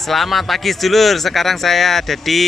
selamat pagi sedulur. Sekarang saya ada di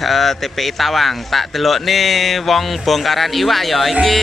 uh, eh, TPI Tawang. Tak delok nih wong bongkaran iwak ya. Iki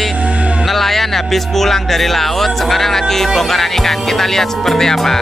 nelayan habis pulang dari laut, sekarang lagi bongkaran ikan. Kita lihat seperti apa.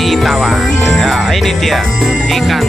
TPI Tawang. Ya, ini dia. Ikan.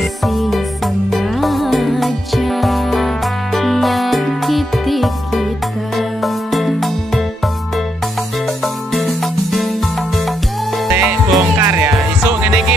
bongkar ya.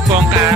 Bongkar.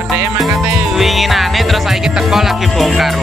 Dek saiki teko lagi bongkar.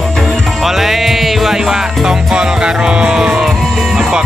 Oleh iwak-iwak tongkol karo apa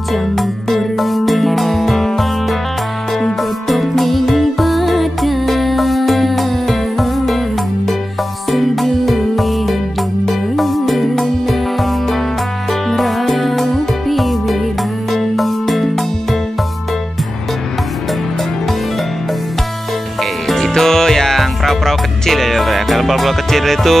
perahu-perahu kecil itu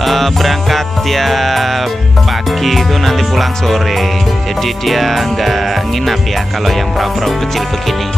uh, berangkat dia pagi itu nanti pulang sore. Jadi dia nggak nginap ya kalau yang perahu-perahu kecil begini.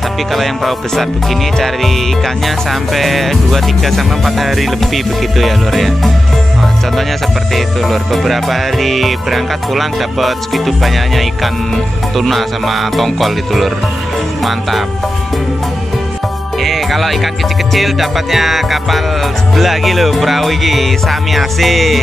Tapi kalau yang perahu besar begini cari ikannya sampai 2 3 sampai 4 hari lebih begitu ya lur ya. Nah, contohnya seperti itu lur. Beberapa hari berangkat pulang dapat segitu banyaknya ikan tuna sama tongkol itu lur. Mantap kalau ikan kecil-kecil dapatnya kapal sebelah gitu perahu ini sami asih.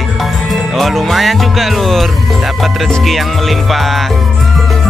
Oh lumayan juga lur. Dapat rezeki yang melimpah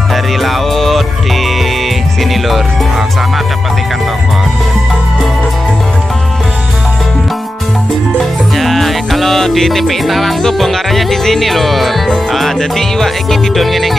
dari laut di sini lur. Oh, sana dapat ikan tongkol. Ya kalau di TPI Tawang tuh bongkarannya di sini lur. Ah, jadi iwak iki didon gini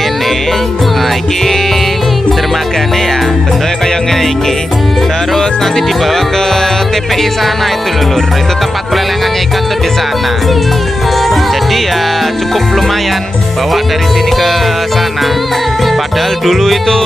nah iki dermagane ya. Bentuknya kayak iki. Terus nanti dibawa ke TPI sana itu lur. Itu tempat pelelangannya ikan tuh di sana. Jadi ya cukup lumayan bawa dari sini ke sana. Padahal dulu itu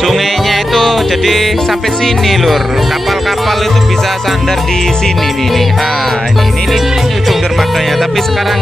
sungainya itu jadi sampai sini lur. Kapal-kapal itu bisa sandar di sini nih nih. Ah ini ini, ini, ini ujung dermaganya tapi sekarang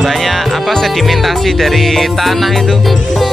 banyak apa sedimentasi dari tanah itu.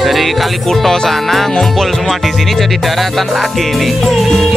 Dari kali kuto sana ngumpul semua di sini jadi daratan lagi nih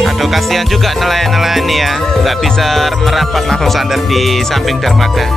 aduh kasihan juga nelayan-nelayan ya. Nggak bisa merapat langsung sandar di samping dermaga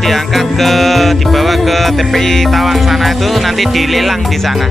diangkat ke dibawa ke TPI Tawang sana itu nanti dilelang di sana.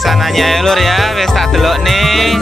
Caranya ya lur ya wis tak delok nih.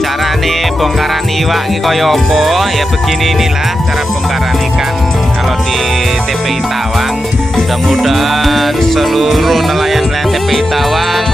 Carane bongkaran iwak iki kaya apa? Ya begini inilah cara bongkaran ikan kalau di TPI Tawang mudah-mudahan seluruh nelayan-nelayan TPI Tawang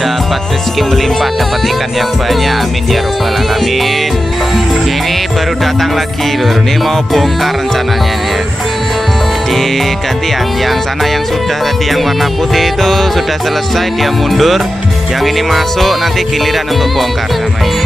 dapat rezeki melimpah dapat ikan yang banyak. Amin ya robbal alamin. Ini baru datang lagi lur. Ini mau bongkar rencananya ya di gantian yang sana yang sudah tadi yang warna putih itu sudah selesai dia mundur. Yang ini masuk nanti giliran untuk bongkar sama ini.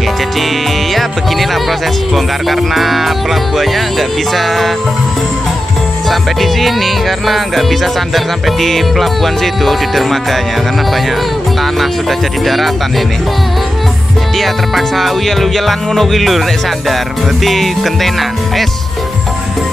Oke jadi ya beginilah proses bongkar karena pelabuhannya nggak bisa sampai di sini karena nggak bisa sandar sampai di pelabuhan situ di dermaganya karena banyak tanah sudah jadi daratan ini. Jadi ya terpaksa uyel-uyelan ngono lur nek sandar. Berarti gentenan. Es.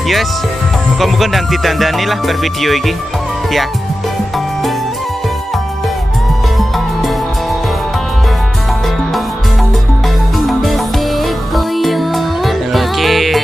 Yes muka-muka dan didandani lah bervideo ini ya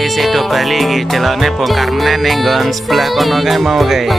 sedo Bali iki delokne bongkar meneh nggon sebelah kono kae mau kae.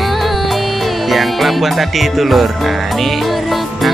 Yang pelabuhan tadi itu lur. Nah, ini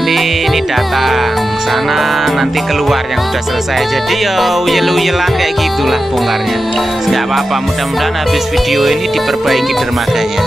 nanti ini datang sana nanti keluar yang sudah selesai. Jadi ya uyel-uyelan kayak gitulah bongkarnya. Enggak apa-apa, mudah-mudahan habis video ini diperbaiki dermaganya.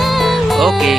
Oke.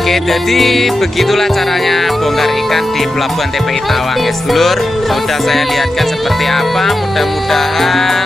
Oke, jadi begitulah caranya bongkar ikan di Pelabuhan TPI Tawang ya sedulur. Sudah saya lihatkan seperti apa. Mudah-mudahan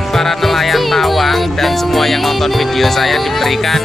semua yang nonton video saya diberikan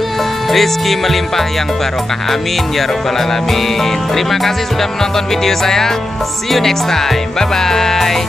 rezeki melimpah yang barokah. Amin ya robbal alamin. Terima kasih sudah menonton video saya. See you next time. Bye bye.